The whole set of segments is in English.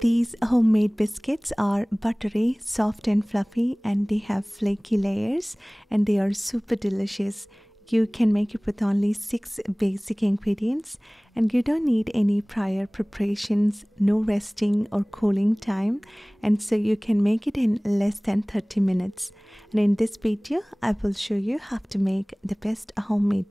These homemade biscuits are buttery, soft, and fluffy, and they have flaky layers and they are super delicious. You can make it with only six basic ingredients, and you don't need any prior preparations, no resting or cooling time, and so you can make it in less than 30 minutes. And in this video, I will show you how to make the best homemade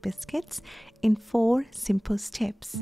biscuits in four simple steps.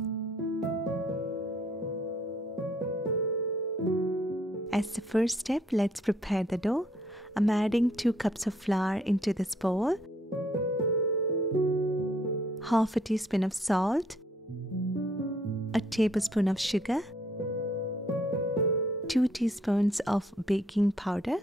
As the first step, let's prepare the dough. I'm adding 2 cups of flour into this bowl, half a teaspoon of salt, a tablespoon of sugar, 2 teaspoons of baking powder.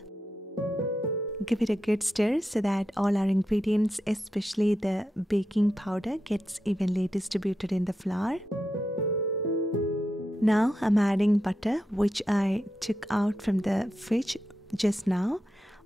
Give it a good stir so that all our ingredients, especially the baking powder, gets evenly distributed in the flour. Now I'm adding butter which I took out from the fridge just now.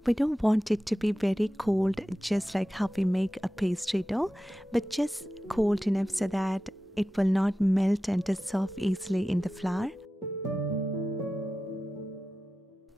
We don't want it to be very cold just like how we make a pastry dough but just cold enough so that it will not melt and dissolve easily in the flour.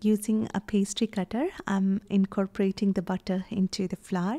Using a pastry cutter, I'm incorporating the butter into the flour.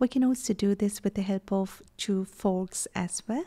We can also do this with the help of two forks as well.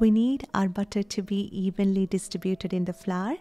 We need our butter to be evenly distributed in the flour.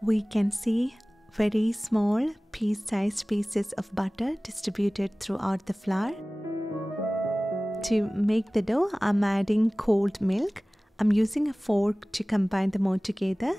We can see very small piece-sized pieces of butter distributed throughout the flour. To make the dough, I'm adding cold milk. I'm using a fork to combine them all together.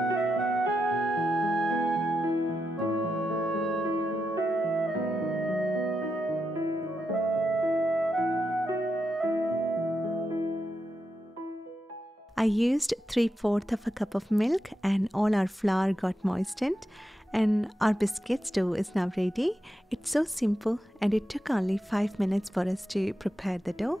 I used 3 fourths of a cup of milk and all our flour got moistened and our biscuits dough is now ready. It's so simple and it took only 5 minutes for us to prepare the dough.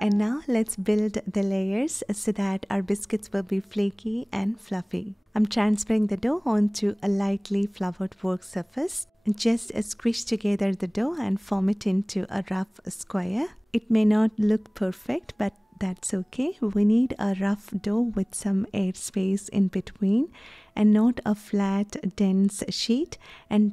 And now let's build the layers so that our biscuits will be flaky and fluffy. I'm transferring the dough onto a lightly floured work surface. Just squish together the dough and form it into a rough square. It may not look perfect, but that's okay. We need a rough dough with some air space in between and not a flat, dense sheet. And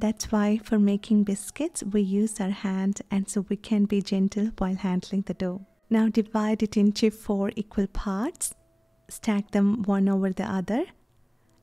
that's why for making biscuits, we use our hand and so we can be gentle while handling the dough. Now divide it into four equal parts, stack them one over the other,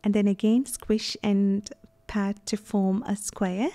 and then again squish and pat to form a square.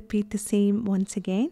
Repeat the same once again.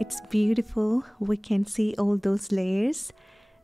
It's beautiful. We can see all those layers.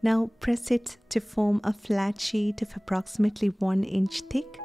Now press it to form a flat sheet of approximately 1 inch thick.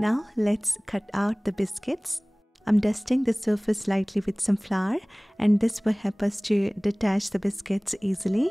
Now let's cut out the biscuits. I'm dusting the surface lightly with some flour and this will help us to detach the biscuits easily.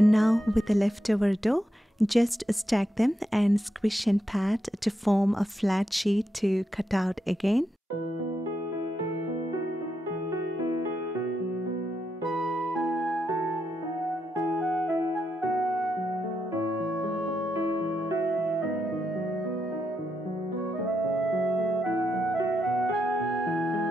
And now with the leftover dough, just stack them and squish and pat to form a flat sheet to cut out again.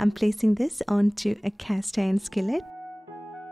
I'm placing this onto a cast iron skillet.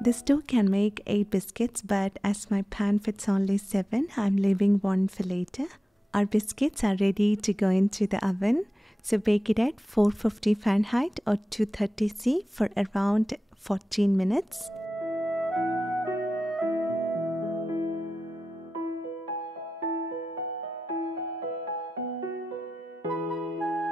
This dough can make 8 biscuits but as my pan fits only 7, I'm leaving one for later. Our biscuits are ready to go into the oven. So bake it at 450 Fahrenheit or 230 C for around 14 minutes.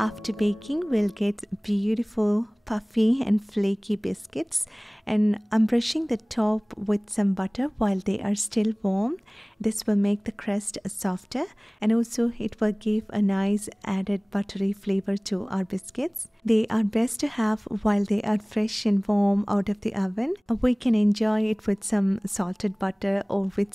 After baking we'll get beautiful puffy and flaky biscuits. And I'm brushing the top with some butter while they are still warm. This will make the crust softer. And also it will give a nice added buttery flavor to our biscuits. They are best to have while they are fresh and warm out of the oven. We can enjoy it with some salted butter or with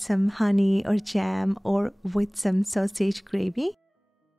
some honey or jam or with some sausage gravy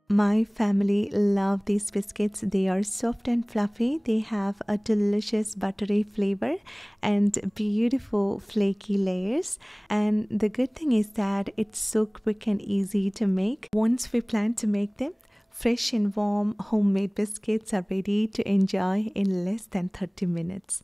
my family love these biscuits. They are soft and fluffy. They have a delicious buttery flavor and beautiful flaky layers. And the good thing is that it's so quick and easy to make. Once we plan to make them, fresh and warm homemade biscuits are ready to enjoy in less than 30 minutes.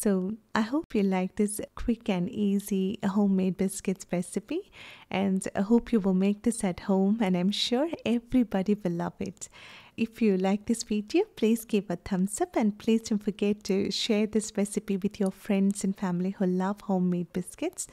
So I hope you like this quick and easy homemade biscuits recipe and I hope you will make this at home and I'm sure everybody will love it. If you like this video, please give a thumbs up and please don't forget to share this recipe with your friends and family who love homemade biscuits.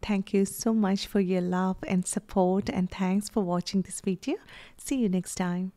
Thank you so much for your love and support and thanks for watching this video. See you next time.